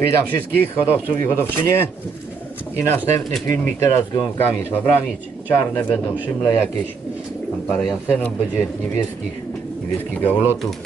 Witam wszystkich hodowców i hodowczynie. I następny filmik teraz z gołąbkami, z fabrami. Czarne będą szymle jakieś. Tam parę jansenów będzie niebieskich, niebieskich gałolotów.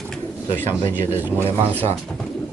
Coś tam będzie też z Mulemansa.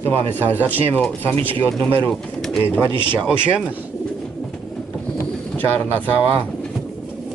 Tu mamy same, zaczniemy samiczki od numeru y, 28. Czarna cała.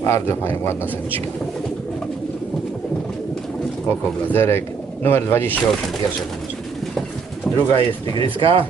Bardzo fajna, ładna samiczka. Oko glazerek. Numer 28, pierwsza samiczka. Druga jest tygryska.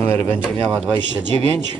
Numer będzie miała 29.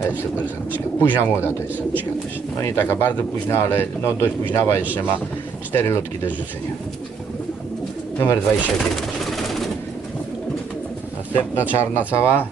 Ale super samiczka. Późna młoda to jest samiczka też. No nie taka bardzo późna, ale no dość późnawa jeszcze ma cztery lotki do rzucenia. Numer 29. Następna czarna cała.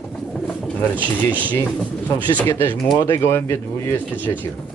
Numer 30. Są wszystkie też młode gołębie 23 rok.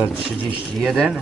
Numer 31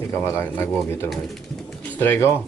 tylko ma na, na głowie trochę strego.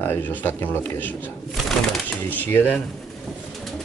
A już ostatnią lotkę rzuca. Numer 31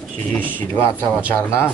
32 cała czarna.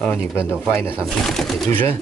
O nich będą fajne samczyki takie duże.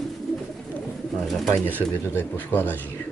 Można fajnie sobie tutaj poskładać ich.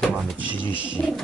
Tu mamy 30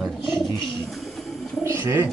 numer 33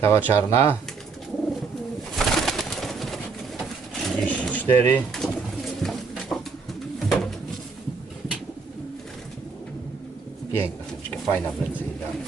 cała czarna. 34 piękna samiczka, fajna w ręce idealna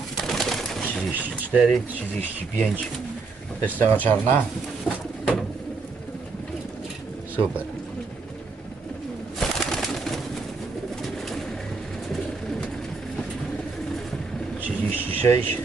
34, 35 to jest cała czarna? Super trzydzieści sześć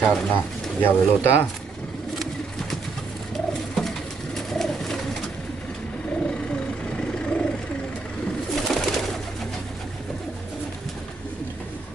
czarna białe lota.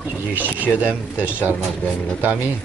Trzydzieści siedem też czarna z białymi lotami.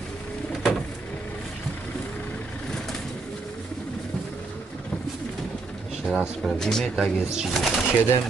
Jeszcze raz sprawdzimy tak jest 37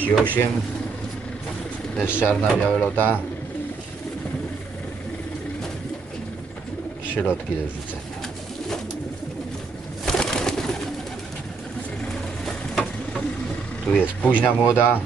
38 też czarna białe lota. Trzy lotki do rzucenia tu jest późna młoda.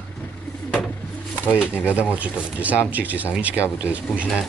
To jest nie wiadomo czy to będzie samczyk czy samiczka bo to jest późne.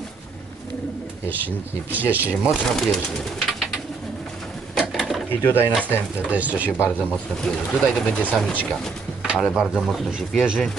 Jeszcze nie jeszcze się mocno pierzy i tutaj następne też co się bardzo mocno pierzy tutaj to będzie samiczka ale bardzo mocno się pierzy.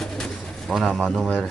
Ona ma numer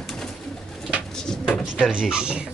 40.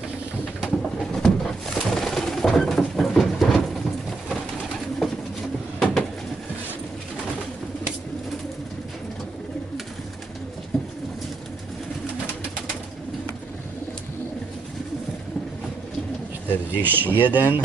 Czterdzieści jeden.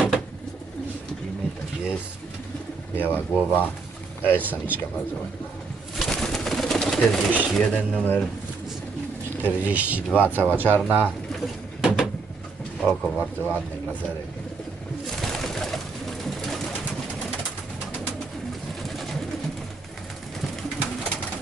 Widzimy, tak jest. Biała głowa. Jest samiczka bardzo ładna. 41 numer 42 cała czarna. Oko bardzo ładny glazerek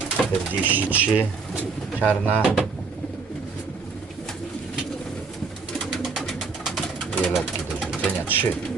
czterdzieści trzy czarna. Dwie lotki do rzucenia trzy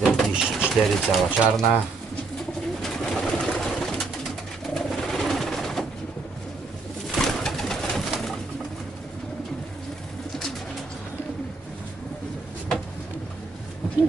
44 cała czarna.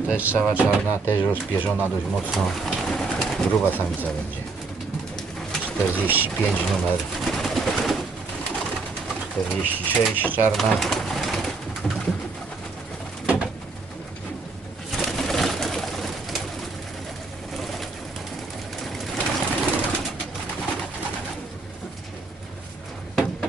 Też cała czarna, też rozpierzona dość mocno. Gruba samica będzie. 45 numer. 46 czarna.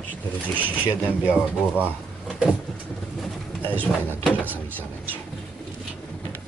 Czterdzieści siedem biała głowa. Też fajna duża samica będzie.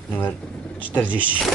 Numer 47.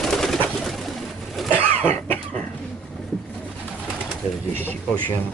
48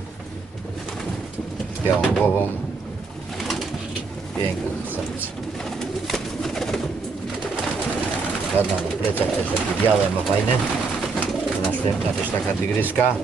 z białą głową. Piękna samica. Ładna na plecach też takie białe ma fajne. Następna też taka tygryska.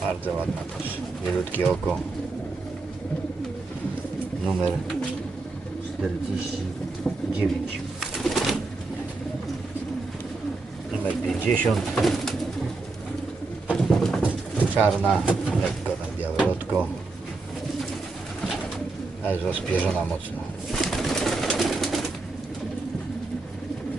Bardzo ładna też. Wielutkie oko. Numer 49. Numer 50. Czarna, lekko tam białe lotko. Ale rozpierzona mocno.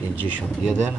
Pięćdziesiąt jeden.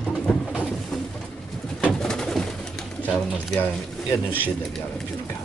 Czarno z białym, jednym szydle białe piórka.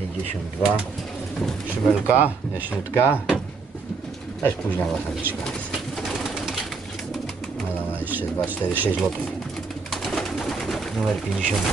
Pięćdziesiąt dwa. Szybelka, jaśniutka. Też późna samiczka jest. Ona ma jeszcze 2, 4, 6 lotów. Numer 52.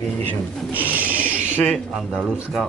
53 andaluska,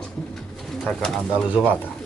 taka andaluzowata.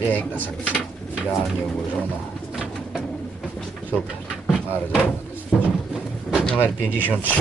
Piękna samica, idealnie ułożona. Super, bardzo. Numer 53.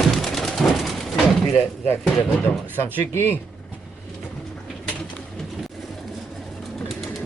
Za chwilę, za chwilę będą samczyki.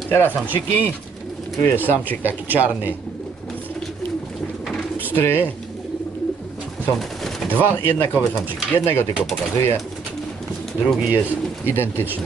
Teraz samczyki. Tu jest samczyk taki czarny. Pstry. Są dwa jednakowe samczyki. Jednego tylko pokazuję. Drugi jest identyczny.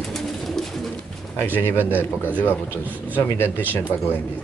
Także nie będę pokazywał, bo to są identyczne dwa gołębie.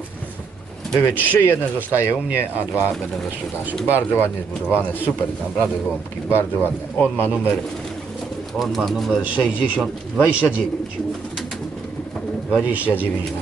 Były trzy, jeden zostaje u mnie, a dwa będą ze sprzedaży. Bardzo ładnie zbudowane, super, naprawdę gołąbki, bardzo ładne. On ma numer, on ma numer 60, 29. 29 ma.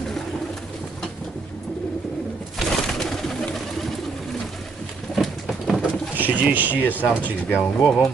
Trzydzieści jest samczyk z białą głową.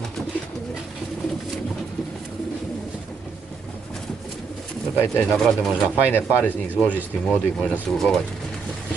Tutaj też naprawdę można fajne pary z nich złożyć, z tych młodych można spróbować.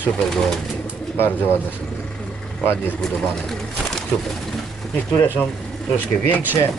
Super gołębie, bardzo ładne są, ładnie zbudowane, super. Niektóre są troszkę większe,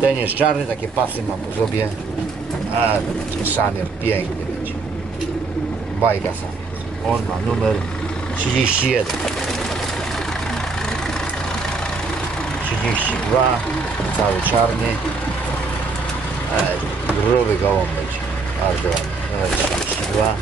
ten jest czarny, takie pasy mam po sobie, a samier piękny będzie. Bajka sam. On ma numer 31. 32, cały czarny. Gruby gołąb będzie. Bardzo ładny. Numer 32.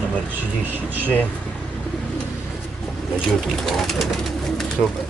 Numer 33. Ledziutki gołąbek. Super.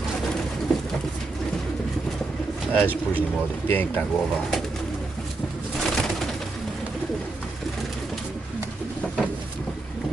Też później młody. Piękna głowa.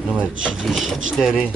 Numer 34.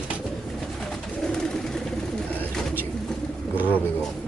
Ale będzie gruby gołąb.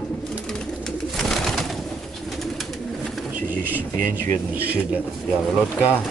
35 w jednym skrzydle biała.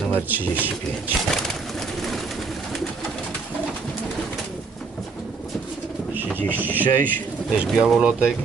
Numer 35. 36 też białolotek.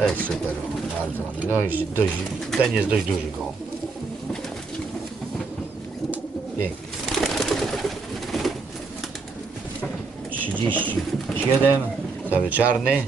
Ej, super, bardzo ładny. No, dość, ten jest dość duży gołąb. Pięknie. 37, cały czarny.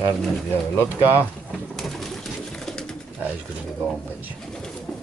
Czarny. A już gruby gołąb będzie.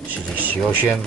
38.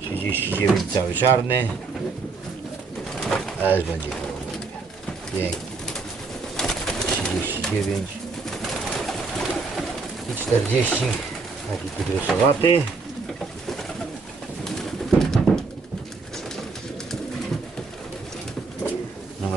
39 cały czarny. Już będzie gołąb. Pięknie. 39 i 40 taki tygrysowaty.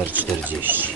Numer 40.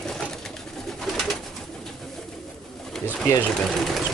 Jest pierzy będzie też.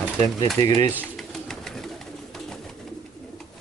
Następny tygrys.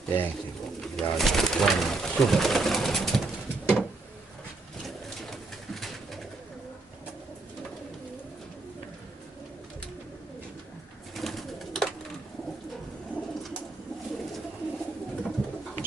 Piękny. Biały, ładny, Super.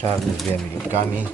Czarny z białymi litkami.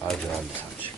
Bardzo ładny samczyk.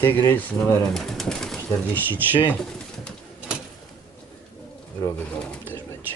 Tygrys numerem 43. Gruby gołąb też będzie.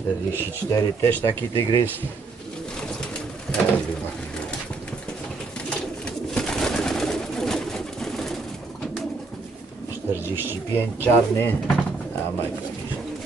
44 też taki tygrys. 45 czarny, a ma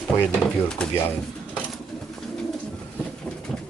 po jednym piórku białym.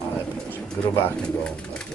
Ale grubachy go bardzo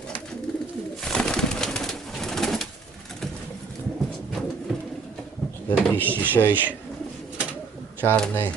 46 czarny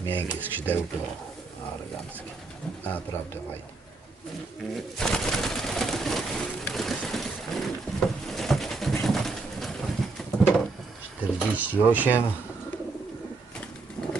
miękkie skrzydełko eleganckie naprawdę fajny czterdzieści osiem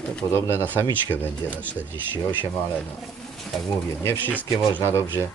to podobne na samiczkę będzie na 48 ale no jak mówię nie wszystkie można dobrze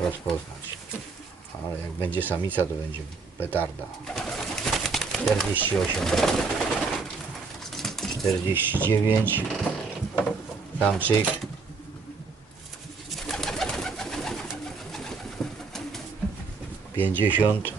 rozpoznać. Ale jak będzie samica, to będzie petarda. 48 49 Tamczyk Pięćdziesiąt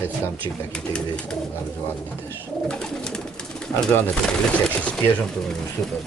jest samczyk taki tygrys, bardzo ładny też. Bardzo ładne te tygrysy, jak się spierzą, to będą super.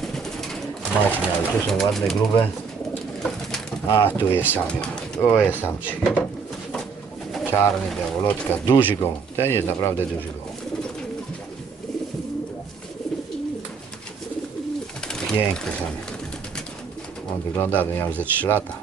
Maćnie, ale tu są ładne, grube. A tu jest samiok. Tu jest samczyk. Czarny, białolotka, duży gołąb. Ten jest naprawdę duży gołąb. Piękny samiok. On wygląda, jakby miał ze 3 lata.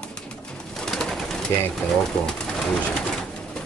Piękne oko, duże.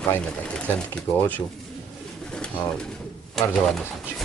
Fajne takie centki koło oczu. O, bardzo ładny samczyk.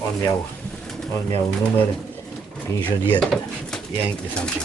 On miał, on miał numer 51. Piękny samczyk.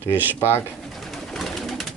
Tu jest szpak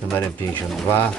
numerem 52.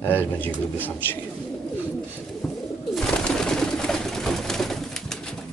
Też będzie gruby samczyk.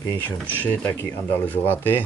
53 taki andaluzowaty.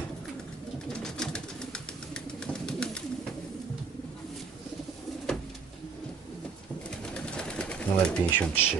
Numer 53.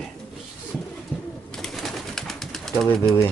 To by były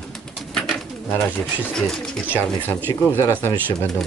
na razie wszystkie z tych czarnych samczyków. Zaraz tam jeszcze będą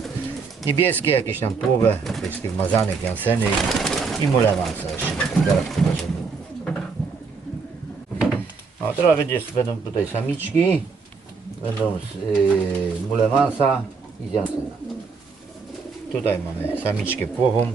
niebieskie, jakieś tam połowę z tych mazanych Janseny i, i mulemansa jeszcze. Zaraz pokażemy. No teraz będzie, będą tutaj samiczki. Będą z yy, mulemansa i z Jansena. Tutaj mamy samiczkę płową.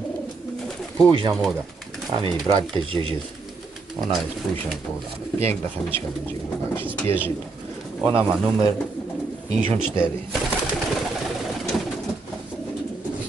Późna młoda. Tam jej brat też gdzieś jest. Ona jest późna płoda. ale Piękna samiczka będzie, jak się spierzy. Ona ma numer 54.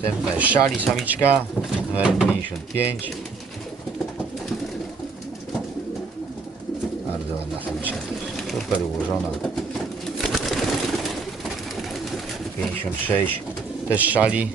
Następna jest szali samiczka, numer 55. Bardzo ładna samiczka. Super ułożona. 56. Też szali.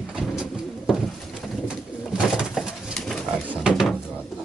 Tak, samiczka bardzo ładna.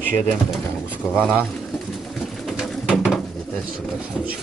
Siedem, taka łuskowana. Też super samiczka.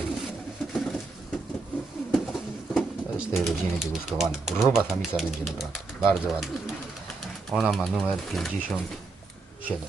To jest tej rodziny tych łuskowanych. Gruba samica będzie naprawdę. Bardzo ładna. Ona ma numer 57.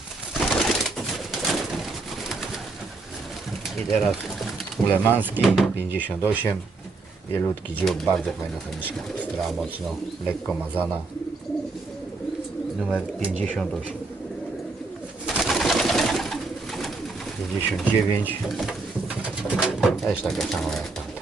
I teraz ulemanski 58. Wielutki dziób, bardzo fajna samiczka. Która mocno, lekko mazana. Numer 58. 59 też taka sama jak tamta.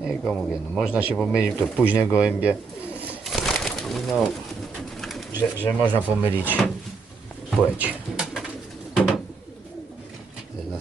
Jego mówię, no można się pomylić to późne gołębie. No że, że można pomylić płeć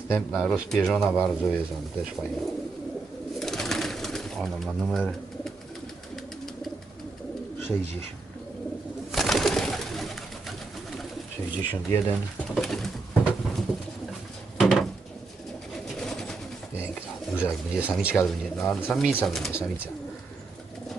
następna rozpierzona bardzo jest ona też fajna. Ona ma numer 60 61 jak będzie samiczka, to będzie, no samica będzie, samica.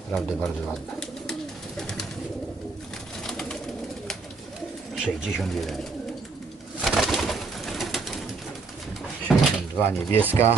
Naprawdę bardzo ładna. 61. 62 niebieska.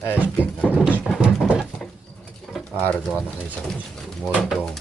Też piękna samiczka. Bardzo ładna samica. Młody gołąb,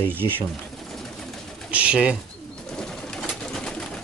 kurczę. Sześćdziesiąt trzy.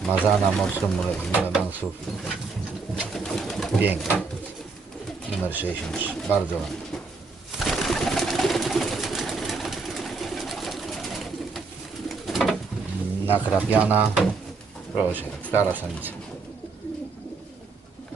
Mazana mocno mulemansów Piękny. Numer 63 Bardzo ładny. Nakrapiana Proszę, jak stara samica.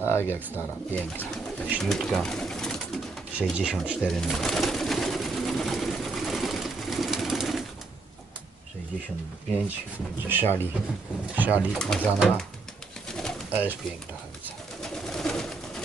Tak jak stara, piękna. Śniutka. 64 numer 65 jeszcze szali szali mazana też piękna chęca.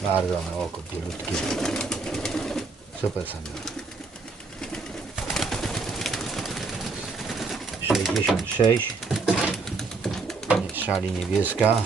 Bardzo na oko bielutkie super samiec. 66 szali niebieska.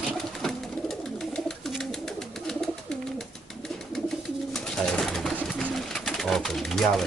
oko białe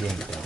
piękne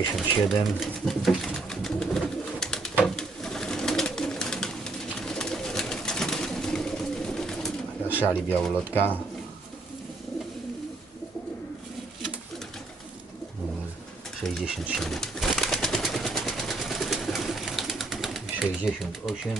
oko 67 szali białolotka. Numer 67 68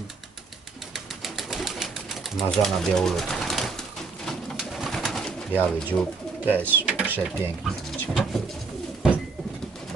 mazana białolotka biały dziób. Też przepiękny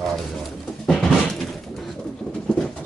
ładny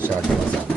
szali mazana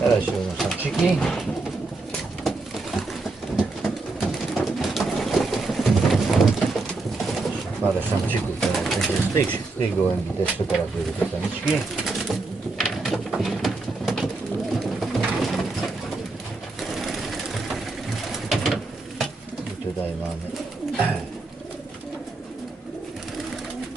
teraz się samczyki parę samczyków teraz będzie z tych, z tych gołębi też pokazuję te samiczki. I tutaj mamy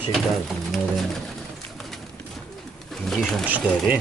Cieka z numerem 54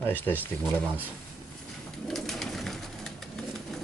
a jest też z tych mulemansów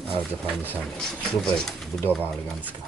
bardzo fajny samiec. Super budowa elegancka.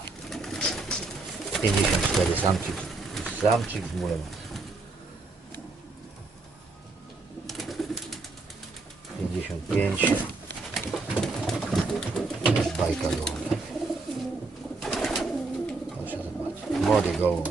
54 samczyk. Samczyk z mulem. 55 jest bajka gołąb. Proszę zobaczyć. Młody gołąb.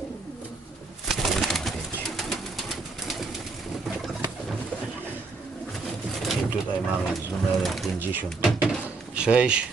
55. I tutaj mamy z numerem 56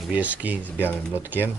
niebieski z białym lotkiem.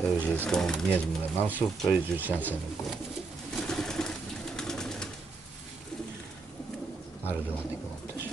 To już jest gołąb nie z mulemansów, to jest już jansenów gołąb bardzo ładny też.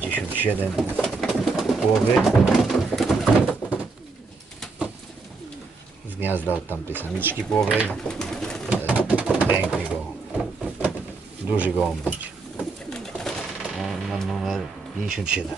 57 głowy z gniazda od tamtej samiczki gołąb duży gołąb być on ma numer 57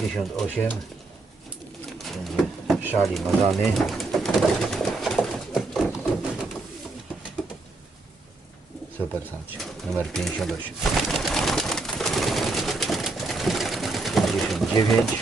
58 będzie szali mazany. Super samczyk numer 58 59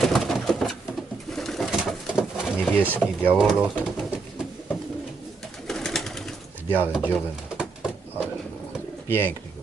niebieski białolot białym dziobem Ale piękny go.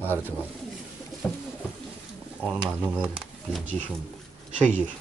Bardzo ładny. On ma numer 50 60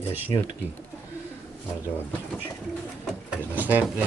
jaśniutki. Bardzo ładny samczyk. jest następny.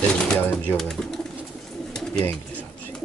Też z białym dziobem piękny samczyk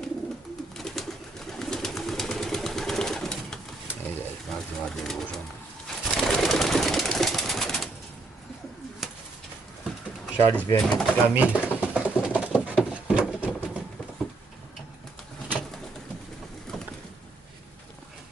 No i też bardzo ładnie ułożony szali z białymi kutkami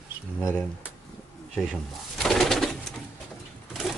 z numerem 62.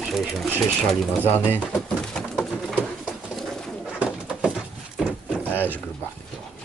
63 szali mazany. Też grubany.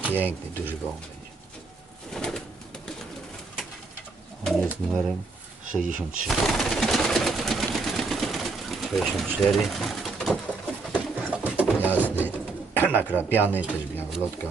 Piękny, duży gołąb będzie. On jest numerem 63. 64. Nakrapiany, też białolotka.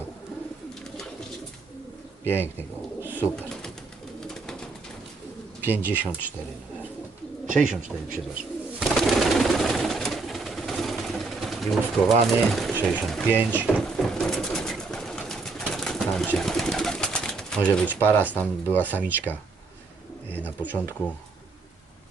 Piękny gołąb, super. 54 numer. 64, przepraszam. Wyłuskowany, 65. Tam może być paras, tam była samiczka y, na początku.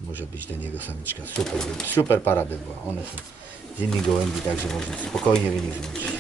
Może być do niego samiczka. Super, super para by była. One są z innych gołębi, także można spokojnie wynik włączyć.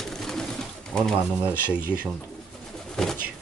On ma numer 65.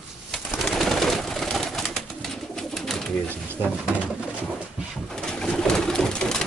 Tu jest następny.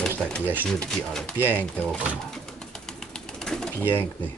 Też taki jaśniutki, ale piękne oko ma. Piękny.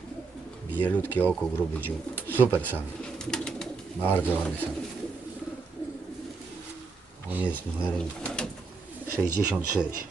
Bielutkie oko, gruby dziób. Super sam. Bardzo ładny sam. On jest numerem 66.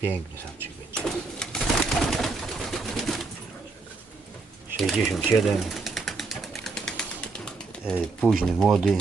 Piękny samczyk będzie. 67. E, Późny, młody.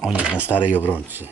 On jest na starej obrońcy.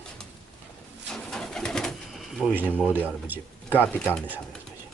Późny, młody, ale będzie kapitalny samiec będzie.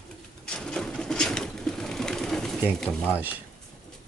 Piękną maść.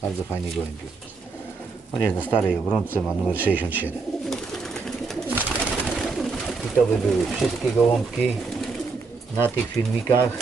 Bardzo fajny gołębiu. On jest na starej obrońce, ma numer 67. I to by były wszystkie gołąbki na tych filmikach.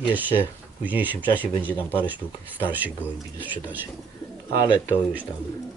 Jeszcze w późniejszym czasie będzie tam parę sztuk starszych gołębi do sprzedaży. Ale to już tam,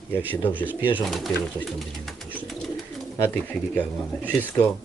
jak się dobrze spierzą, dopiero coś tam będziemy puszczać. Na tych filmikach mamy wszystko.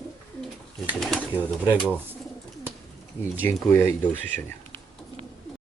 Życzę wszystkiego dobrego i dziękuję i do usłyszenia.